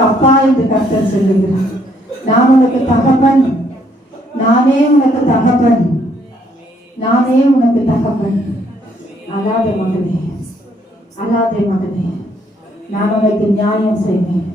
அப்பா என்று கர்த்தர் சொல்லுகிறார். நான் உனக்கு தகப்பன். நானே உனக்கு தகப்பன். நானே உனக்கு தகப்பன். அல்லாத மகனே. அல்லாத மகனே. நான் உனக்கு நியாயம் செய்வேன்.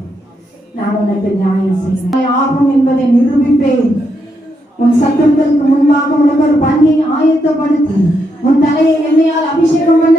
நான் உனக்கு நியாயம் செய்வேன். ஆகும் என்பதை நிரூபிப்பேன். உன் சத்துருக்களுக்கு முன்பாக உனக்கு ஒரு பணியை ஆயத்தப்படுத்தி உன் தலையை எண்ணெயால் அபிஷேகம்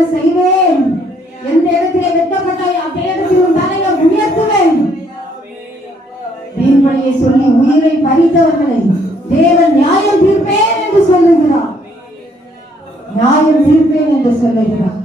நான் இருப்பேன் என்று சொல்லுகிறார்.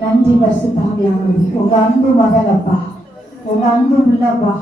நன்றி பரிசுத்தாவியானவரே உங்க அன்பு மகள் அப்பா. உங்க அன்பு உள்ளப்பா.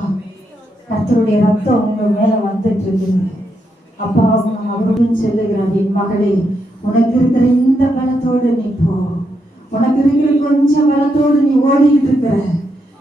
கத்தருடைய ரத்தம் உங்க மேல வந்துட்டு இருக்குது. அப்பா அவருடன் சொல்லுகிறார். என் மகளே உனக்கு இருக்கிற இந்த பலத்தோடு நீ போ. உனக்கு இருக்கிற கொஞ்சம் பலத்தோடு நீ ஓடிக்கிட்டு இருக்கிற.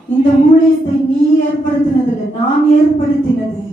இந்த ஊழியத்தை நீ ஏற்படுத்தினது நான் ஏற்படுத்தினது.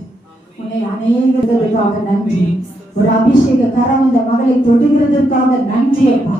உன்னை அநேகர்களுக்காக நன்றி. ஒரு அபிஷேக கரம் இந்த மகளை தொடுகிறதற்காக நன்றி அப்பா.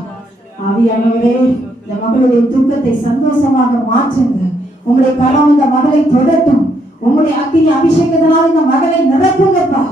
ஆவியானவரே இந்த மகளுடைய துக்கத்தை சந்தோஷமாக மாற்றுங்க. உங்களுடைய கரம் இந்த மகளை தொடட்டும். உங்களுடைய அக்கினி அபிஷேகத்தினால் இந்த மகளை நிரப்புங்கப்பா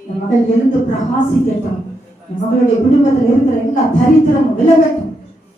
இந்த மகள் இருந்து பிரகாசிக்கட்டும். இந்த மகளுடைய குடும்பத்தில் இருக்கிற எல்லா தரித்திரமும் விலகட்டும்.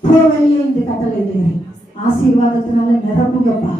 போவெளியே என்று கட்டளையிடுகிறேன் ஆசீர்வாதத்தினால நிரப்புங்கப்பா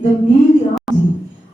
இந்த மீதி ஆட்சி.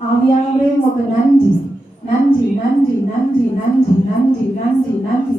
ஆவியானவரே உங்களுக்கு நன்றி. நன்றி நன்றி நன்றி நன்றி நன்றி நன்றி நன்றி.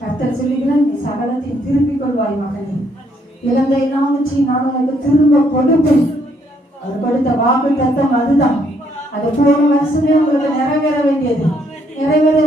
கர்த்தர் சொல்லுகிறார் நீ சகலத்தை திருப்பிக் கொள்வாய் மகனே. இலங்கை எல்லாவற்றையும் நான் உனக்கு திரும்ப கொடுப்பேன். அவர் கொடுத்த வாக்கு தத்தம் அதுதான். அது போன வருஷமே உங்களுக்கு நிறைவேற வேண்டியது. நிறைவேற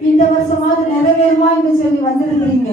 இந்த வருஷமாவது நிறைவேறுமா என்று சொல்லி வந்திருக்கிறீங்க.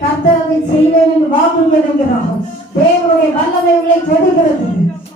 கர்த்தர் அதை செய்வேன் என்று வாக்கு கொடுக்கிறார். தேவனுடைய வல்லமை உங்களை தொடுகிறது.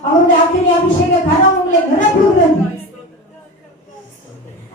அவருடைய அக்னி அபிஷேக கரம் உங்களை நிரப்புகிறது.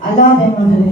அல்லாத மகளே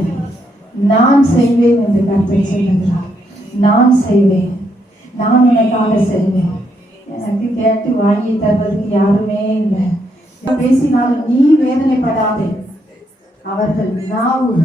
நான் செய்வேன் என்று கர்த்தர் சொல்லுகிறார். நான் செய்வேன். நான் உனக்காக செய்வேன். எனக்கு கேட்டு வாங்கி தருவதற்கு யாருமே இல்லை. பேசினாலும் நீ வேதனைப்படாதே. அவர்கள் நாவு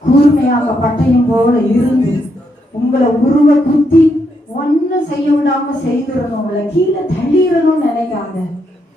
கூர்மையாக பட்டயம் போல இருந்து உங்களை உருவ குத்தி ஒன்னும் செய்ய விடாம செய்திடணும். உங்களை கீழே தள்ளிடணும்னு நினைக்காங்க.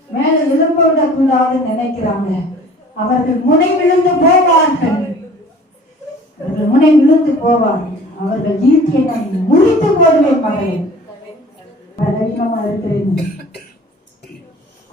மேல எலும்ப விடக்கூடாதுன்னு நினைக்கிறாங்க. அவர்கள் முனை விழுந்து போவார்கள். அவர்கள் முனை விழுந்து போவார்கள். அவர்கள் ஈட்டியை நான் முறித்து போடுவேன் மகளே. பலவீனமா இருக்கிறேன்.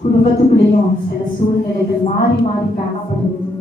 குடும்பத்துக்குள்ளேயும் சில சூழ்நிலைகள் மாறி மாறி காணப்படுகிறது.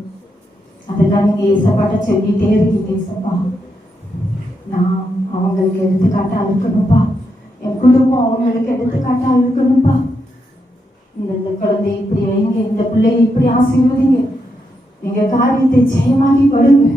அதெல்லாம் நீங்க ஏசப்பாட்ட சொல்லிட்டே இருக்கீங்க ஏசப்பா. நான் அவங்களுக்கு எடுத்துக்காட்டா இருக்கணும்ப்பா என் குடும்பம் அவங்களுக்கு எடுத்துக்காட்டா இருக்கணும்ப்பா இந்த இந்த குழந்தை இப்படி வைங்க இந்த பிள்ளையை இப்படி ஆசீர்வதிங்க. எங்க காரியத்தை ஜெயமாகி கொடுங்க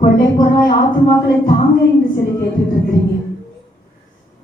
கொள்ளை பொருளாய் ஆத்துமாக்களை தாங்க என்று சொல்லி கேட்டுட்டு இருக்கிறீங்க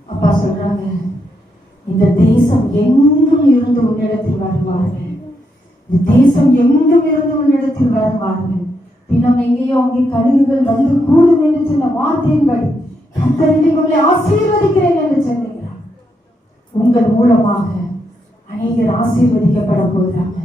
அப்பா சொல்றாங்க இந்த தேசம் எங்கும் இருந்து உன்னிடத்தில் வருவார்கள். இந்த தேசம் எங்கும் இருந்து உன்னிடத்தில் வருவார்கள். பின்னம் எங்கேயோ அங்கே கழுகுகள் வந்து கூடும் என்று சொன்ன வார்த்தையின்படி கத்தரண்டி உங்களை ஆசீர்வதிக்கிறேன் என்று சொல்லுகிறார். உங்கள் மூலமாக அநேகர் ஆசீர்வதிக்கப்பட போகிறாங்க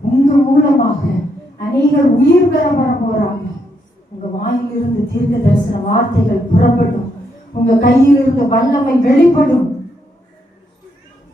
உங்க மூலமாக அநேகர் உயிர் பெறப்பட போறாங்க உங்க வாயிலிருந்து தீர்க்க தரிசன வார்த்தைகள் புறப்படும். உங்க கையிலிருந்து வல்லமை வெளிப்படும்.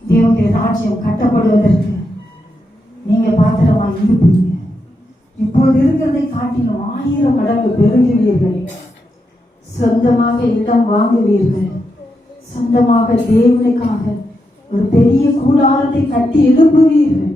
தேவனுடைய ராஜ்யம் கட்டப்படுவதற்கு நீங்க பாத்திரமா இருப்பீங்க. இப்போது இருக்கிறதை காட்டிலும் ஆயிரம் மடங்கு பெருகுவீர்கள். சொந்தமாக இடம் வாங்குவீர்கள். சொந்தமாக தேவனுக்காக ஒரு பெரிய கூடாரத்தை கட்டி எழுப்புவீர்கள்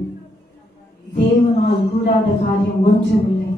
தேவனால் கூடாத காரியம் ஒன்றுமில்லை.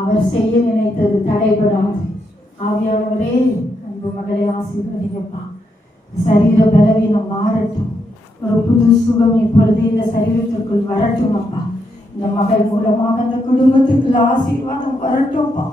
அவர் செய்ய நினைத்தது தடைபடாது. ஆவியானவரே அன்பு மகளை ஆசீர்வதிங்கப்பா. சரீர பலவீனம் மாறட்டும். ஒரு புது சுகம் இப்பொழுது இந்த சரீரத்திற்குள் வரட்டும் அப்பா. இந்த மகள் மூலமாக அந்த குடும்பத்துக்குள்ள ஆசீர்வாதம் வரட்டும்ப்பா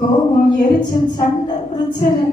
கோபம் எரிச்சல் சண்டை பிரச்சனை.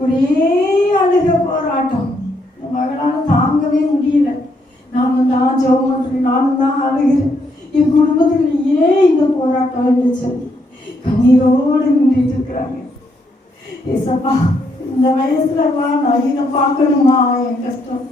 ஒரே அழுக போராட்டம். இந்த தாங்கவே முடியல. நானும் தான் ஜெபம் பண்றேன் நானும் தான் அழுகிறேன். என் குடும்பத்துக்கு ஏன் இந்த போராட்டம் என்று சொல்லி கண்ணீரோடு நின்றுட்டு இருக்கிறாங்க. ஏசப்பா இந்த வயசுல நான் இதை பார்க்கணுமா? என் கஷ்டம்.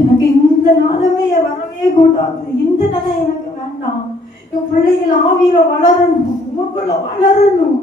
எனக்கு இந்த நாளுமே வரவே கூடாது. இந்த நிலை எனக்கு வேண்டாம். என் பிள்ளைகள் ஆவியில வளரணும் உமக்குள்ள வளரணும்.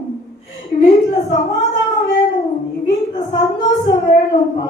வீட்டுல சமாதானம் வேணும் வீட்டுல சந்தோஷம் வேணும்ப்பா.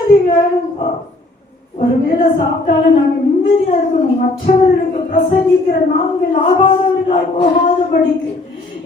நிம்மதி வேணும்ப்பா. ஒருவேளை சாப்பிட்டாலும் நாங்கள் நிம்மதியா இருக்கணும். மற்றவர்களுக்கு பிரசங்கிக்கிற நாங்கள் ஆகாதவர்களாய் போகாதபடிக்கு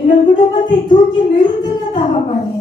எங்கள் குடும்பத்தை தூக்கி நிறுத்துங்க தகப்பனே.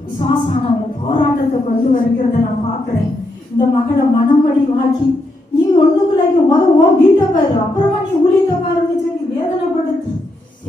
விசுவாசானவங்க போராட்டத்தை கொண்டு வருகிறத நான் பார்க்குறேன். இந்த மகளை மனம்படி வாக்கி நீ ஒண்ணுக்குள்ளாக்கி முதல் ஓ வீட்டை பாரு. அப்புறமா நீ ஊழியத்தை பாருன்னு சொல்லி வேதனைப்படுத்தி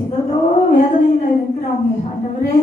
ஏதோ வேதனையில இருக்கிறாங்க. ஆண்டவரே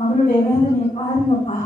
மகளுடைய வேதனையை பாருங்கப்பா.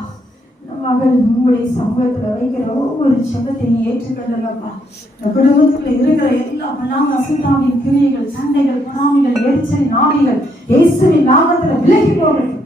நாங்கள் உங்களுடைய சமூகத்துல வைக்கிற ஒவ்வொரு செபத்தையும் ஏற்றுக்கொள்ளலப்பா இந்த குடும்பத்துல இருக்கிற எல்லா பலாம் அசுத்தாவின் கிரியைகள் சண்டைகள் பொறாமைகள் எரிச்சல் நாவிகள் இயேசுவின் நாமத்துல விலகி போகட்டும்.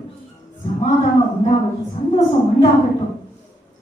சமாதானம் உண்டாகட்டும் சந்தோஷம் உண்டாகட்டும்.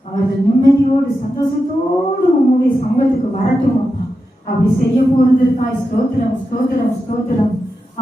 அவர்கள் நிம்மதியோடு சந்தோஷத்தோடு உங்களுடைய சமூகத்துக்கு வரட்டும்? அப்பா அப்படி செய்ய போறதற்காய் ஸ்தோத்திரம் ஸ்தோத்திரம் ஸ்தோத்திரம்.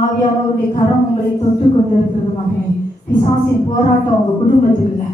ஆவியானவருடைய கரம் உங்களை தொட்டு கொண்டிருக்கிறது மகனே பிசாசின் போராட்டம் உங்க குடும்பத்தில் இல்லை.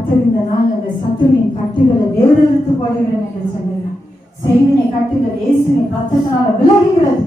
கத்தர் இந்த நாள் அந்த சத்துருவின் கட்டுகளை வேறெடுத்து போடுகிறேன் என்று சொல்லுகிறார். செய்வினை கட்டுகள் இயேசுவின் ரத்தத்தினால விலகுகிறது.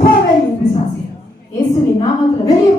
தேவை பிசாசே. இயேசுவின் நாமத்துல வெளியே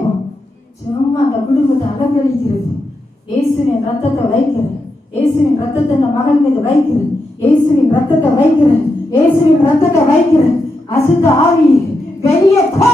சும்மா அந்த குடும்பத்தை அலங்கரிக்கிறது. இயேசுவின் ரத்தத்தை வைக்கிறேன். இயேசுவின் ரத்தத்தை இந்த மகன் மீது வைக்கிறேன். இயேசுவின் ரத்தத்தை வைக்கிறேன். இயேசுவின் ரத்தத்தை வைக்கிறேன். அசுத்த ஆவி வெளியே போ.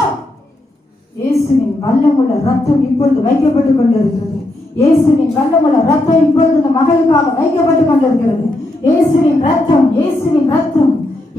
இயேசுவின் வல்லமுள்ள ரத்தம் இப்பொழுது வைக்கப்பட்டுக் கொண்டிருக்கிறது. இயேசுவின் வண்ணமுள்ள ரத்தம் இப்பொழுது இந்த மகளுக்காக வைக்கப்பட்டு கொண்டிருக்கிறது. இயேசுவின் ரத்தம் இயேசுவின் ரத்தம்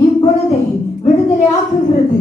இப்பொழுதே விடுதலை ஆக்குகிறது